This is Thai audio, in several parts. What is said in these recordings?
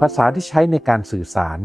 ภาษาที่ใช้ในการสื่อสาร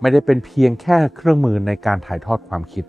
ไม่ได้เป็นเพียงแค่เครื่องมือในการถ่ายทอดความคิด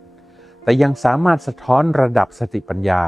แต่ยังสามารถสะท้อนระดับสติปัญญา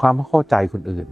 ความเข้าใจคนอื่น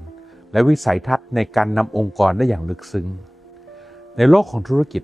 และวิสัยทัศน์ในการนำองค์กรได้อย่างลึกซึ้ง ในโลกของธุรกิจ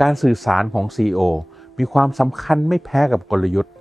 การสื่อสารของ CEO มีความสำคัญไม่แพ้กับกลยุทธ์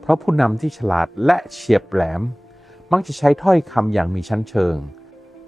เพราะผู้นำที่ฉลาดและเฉียบแหลม มักจะใช้ถ้อยคำอย่างมีชั้นเชิง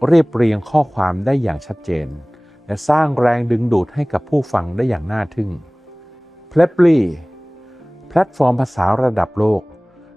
เรียบเรียงข้อความได้อย่างชัดเจน และสร้างแรงดึงดูดให้กับผู้ฟังได้อย่างน่าทึ่ง p l e p l y แพลตฟอร์มภาษาระดับโลก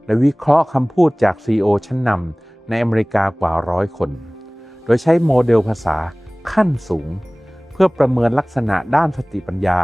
และวิเคราะห์คำพูดจาก CEO ชั้นนำในอเมริกากว่าร้อยคน โดยใช้โมเดลภาษาขั้นสูง เพื่อประเมินลักษณะด้านสติปัญญา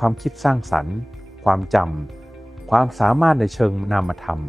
ความคิดสร้างสรรค์ ความจำ ความสามารถในเชิงนามธรรม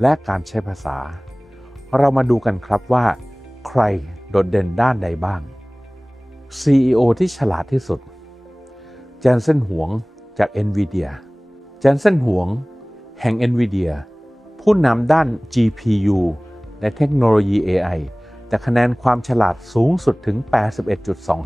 และการใช้ภาษา เรามาดูกันครับว่า ใครโดดเด่นด้านใดบ้าง CEO ที่ฉลาดที่สุด เจนเซนหวงจาก NVIDIA เจนเซนหวง แห่ง NVIDIA ผู้นำด้าน GPU ในเทคโนโลยี AI แต่คะแนนความฉลาดสูงสุดถึง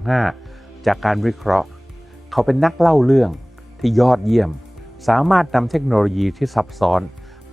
81.25 จากการวิเคราะห์ เขาเป็นนักเล่าเรื่องที่ยอดเยี่ยม สามารถนำเทคโนโลยีที่ซับซ้อน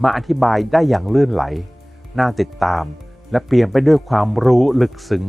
มาอธิบายได้อย่างลื่นไหล น่าติดตาม และเปลี่ยนไปด้วยความรู้ลึกซึ้ง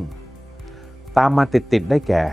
ตามมาติด ๆ ได้แก่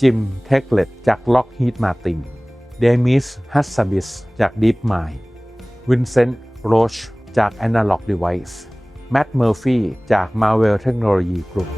จิมเทคเลตจาก Lockheed Martin เดมิสฮัสซาบิสจาก DeepMind วินเซนต์โรชจาก Analog Device แมตต์เมอร์ฟีจาก Marvel Technology Group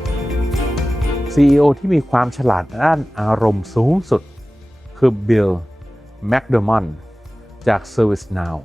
CEO ที่มีความฉลาดด้านอารมณ์สูงสุด คือบิลแม c โดมอนจาก ServiceNow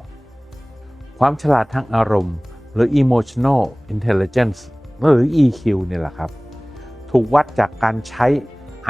ความฉลาดทางอารมณ์ หรือ Emotional Intelligence หรือ EQ เนี่ยแหละครับ ถูกวัดจากการใช้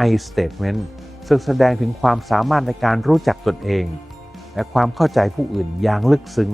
I statement ซึ่งแสดงถึงความสามารถในการรู้จักตนเอง และความเข้าใจผู้อื่นอย่างลึกซึ้ง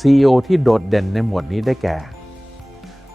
CEO ที่โดดเด่นในหมวดนี้ได้แก่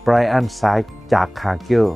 Brian s i จาก Cargill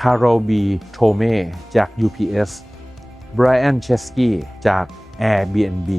คาร์โรบีโทเมจาก UPS Brian Chesky จาก Airbnb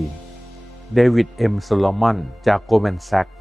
David M. Solomon จาก Goldman Sachs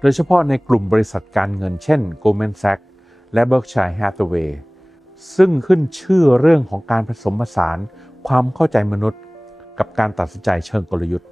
โดยเฉพาะในกลุ่มบริษัทการเงินเช่น Goldman Sachs และ Berkshire Hathaway ซึ่งขึ้นชื่อเรื่องของการผสมผสานความเข้าใจมนุษย์ กับการตัดสินใจเชิงกลยุทธ์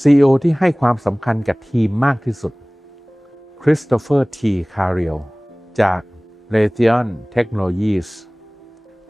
CEO ที่ให้ความสำคัญกับทีมมากที่สุด Christopher T. Carriel จาก r a t h i o n Technologies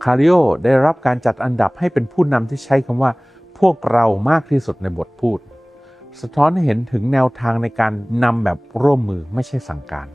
คาริโอได้รับการจัดอันดับให้เป็นผู้นำที่ใช้คำว่า พวกเรามากที่สุดในบทพูด สะท้อนให้เห็นถึงแนวทางในการนำแบบร่วมมือไม่ใช่สั่งการ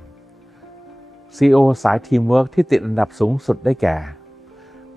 CEO สายทีมเวิร์กที่ติดอันดับสูงสุดได้แก่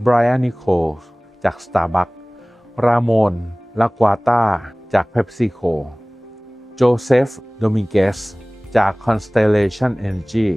Brian Nichols จาก Starbucks รามอนลากวาตาจาก PepsiCo โจเซฟโดมิงเกสจาก Constellation Energy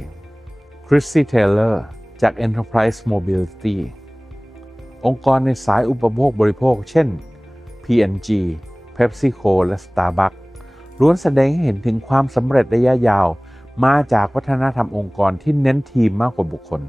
Chrissy Taylor จาก Enterprise Mobility องค์กรในสายอุปโภคบริโภค เช่น P&G PepsiCo และ Starbucks ล้วนแสดงให้เห็นถึงความสำเร็จระยะยาว มาจากวัฒนธรรมองค์กรที่เน้นทีมมากกว่าบุคคล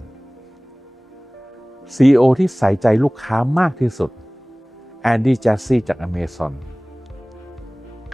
CEO ที่ใส่ใจลูกค้ามากที่สุดแอนดี้จัสซี่จาก Amazon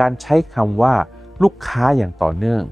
การใช้คำว่าลูกค้าอย่างต่อเนื่อง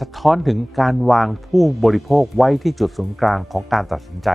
สะท้อนถึงการวางผู้บริโภคไว้ที่จุดศูนย์กลางของการตัดสินใจ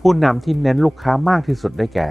ผู้นำที่เน้นลูกค้ามากที่สุดได้แก่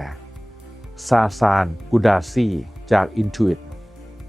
ซาซานกูดาซีจาก Intuit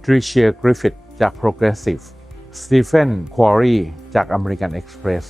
ทริเชียกริฟฟิตจาก Progressive สตีเฟนควอรีจาก American Express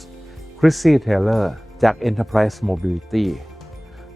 คริสซี่เทเลอร์จาก Enterprise Mobility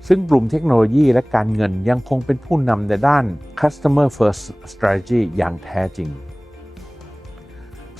ซึ่งกลุ่มเทคโนโลยีและการเงินยังคงเป็นผู้นำในด้าน Customer First Strategy อย่างแท้จริง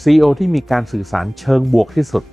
CEO ที่มีการสื่อสารเชิงบวกที่สุด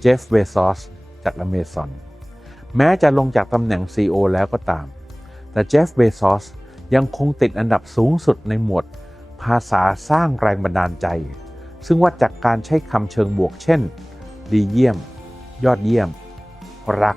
เจฟเวซอสจาก Amazon แม้จะลงจากตำแหน่ง CEO แล้วก็ตาม แต่เจฟเบซอสยังคงติดอันดับสูงสุดในหมวด ภาษาสร้างแรงบันดาลใจ ซึ่งวัดจากการใช้คำเชิงบวก เช่น ดีเยี่ยม ยอดเยี่ยม รัก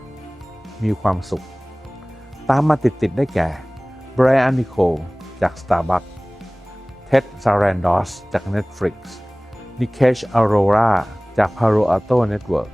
มีความสุข ตามมาติด ๆ ได้แก่ไบรอันนิโคลจาก Starbucks เท็ดซารันดอสจาก Netflix นิเคชอโรราจาก Palo Alto Network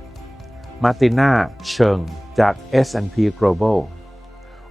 มาติน่าเชิงจาก S&P Global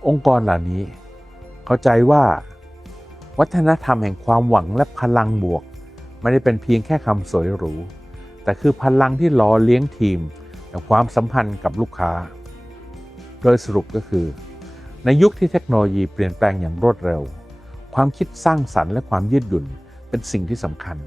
องค์กรเหล่านี้ เข้าใจว่า วัฒนธรรมแห่งความหวังและพลังบวก ไม่ได้เป็นเพียงแค่คำสวยหรู แต่คือพลังที่หล่อเลี้ยงทีมและความสัมพันธ์กับลูกค้า โดยสรุปก็คือ ในยุคที่เทคโนโลยีเปลี่ยนแปลงอย่างรวดเร็ว ความคิดสร้างสรรค์และความยืดหยุ่นเป็นสิ่งที่สำคัญ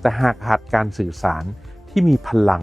แต่หากขาดการสื่อสารที่มีพลัง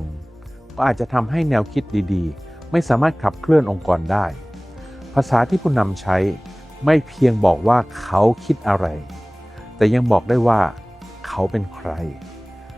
ก็อาจจะทำให้แนวคิดดีๆ ไม่สามารถขับเคลื่อนองค์กรได้ ภาษาที่ผู้นำใช้ไม่เพียงบอกว่าเขาคิดอะไร แต่ยังบอกได้ว่า เขาเป็นใคร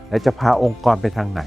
และจะพาองค์กรไปทางไหน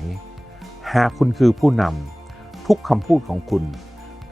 หากคุณคือผู้นำทุกคำพูดของคุณ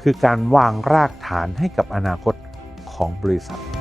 คือการวางรากฐานให้กับอนาคตของบริษัท